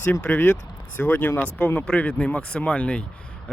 Всім привіт! Сьогодні у нас повнопривідний максимальний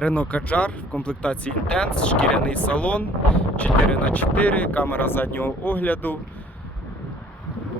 Renault Kadjar в комплектації Intense, шкіряний салон, 4х4, камера заднього огляду,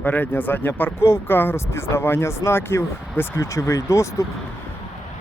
передня задня парковка, розпізнавання знаків, безключовий доступ,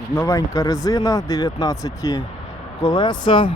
новенька резина, 19 колеса,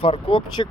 фаркопчик,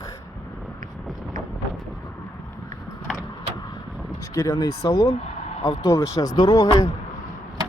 шкіряний салон, авто лише з дороги.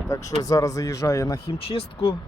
Так що зараз заїжджає на хімчистку.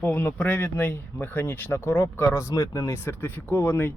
Повнопривідний, механічна коробка, розмитнений, сертифікований,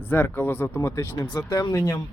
зеркало з автоматичним затемненням,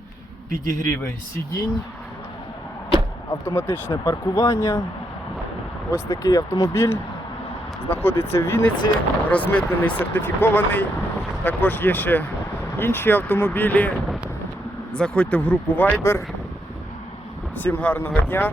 підігріви сидінь, автоматичне паркування. Ось такий автомобіль знаходиться в Вінниці, розмитнений, сертифікований. Також є ще інші автомобілі. Заходьте в групу Viber. Всім гарного дня